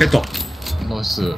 ヘッドナイス。グ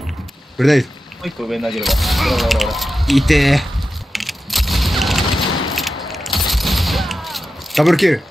レネーもう一個上に投げるわ。ほらほらほらいてーダブルキル。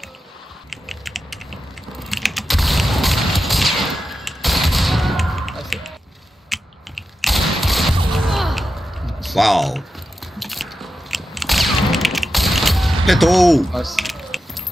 わおヘッドナイス。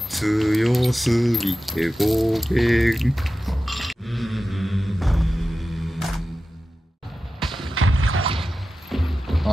強すぎてごめん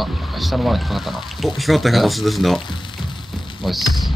あ、下の前にかかったな。お光った光った死んだ死んだナイス。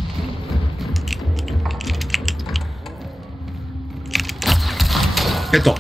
ヘッド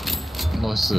ナイス。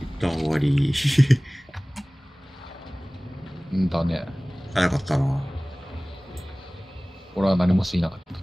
一旦終わり んだね。早かったな俺は何もしていなかった。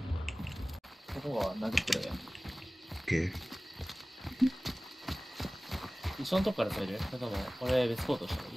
ここは殴ってるね。オッケー一緒のとこからされる？それとも、俺別コートした方が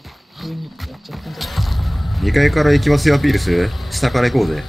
いい上にやっちゃってんじゃない2階から行きますよアピールする？下から行こうぜ。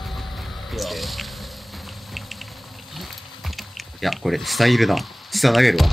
いやこれ下いるな下投げるわ。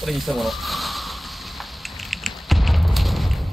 これ偽物。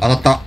当たった。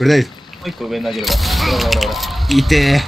グレネーもう一個上に投げるわ。ほらほらほら。いて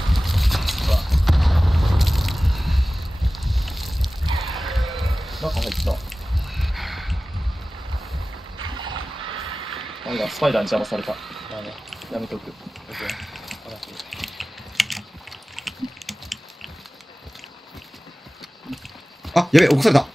中入った。なんだ、スパイダーに邪魔された。やめとく。あやべえ起こされた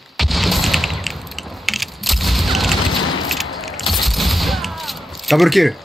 ダブルキル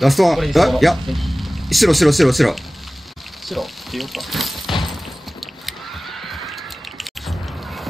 ラストワンこれ偽物あいや白白白白白って言おうか。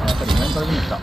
あ、やっぱり何から見に来た。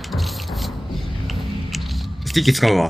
スティッキ使うわう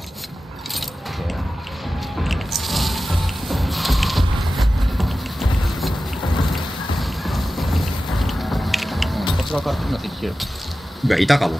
ん、こちらから今敵来てる。うわいたかも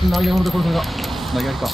投げ物でこれこれだ。投げやりか。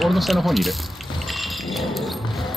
俺の下の方にいる。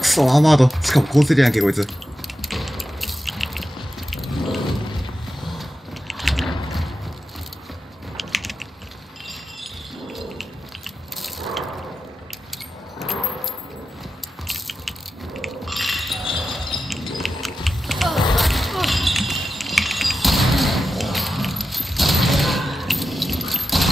クソアーマードしかもコンセリやんけこいつ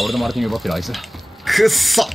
あ、俺のマルティン奪ってるあいつ。くっそ。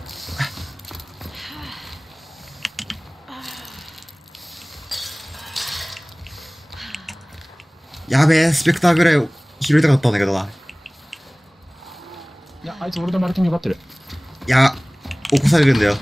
やべえスペクターぐらい拾いたかったんだけどな。いや、あいつ俺のマルティン奪ってる。いや起こされるんだよ。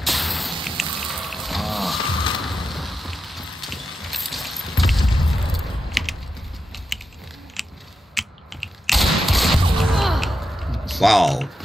あわお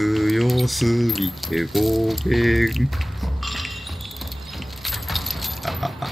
強すぎてごめんあああ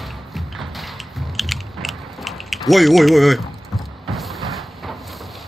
おいおいおいおいあ。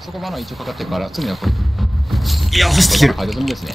そこバナー一応かかってるから、罪はこれ。いや走ってきてる配達済みですね。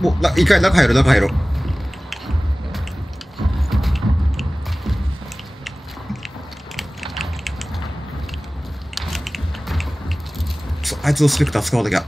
もうな一回中入ろう中入ろうあいつのスペクター使わなきゃ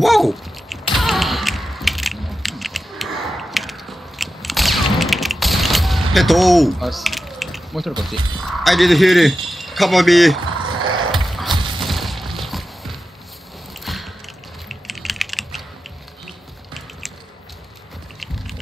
わおヘッドあよしもう一人こっち。I need healing cover me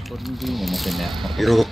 トリングリーンも持ってんね。いろいろ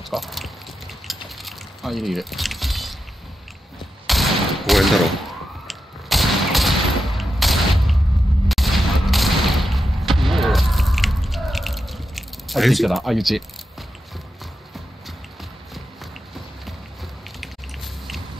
そっちか。あ、いるいる。公園だろ。入ってきたな、相打ち。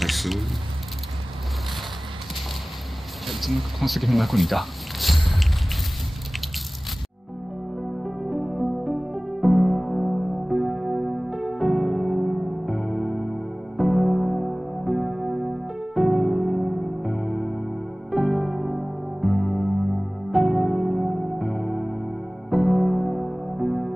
ナイス。うちの痕跡も役にいた。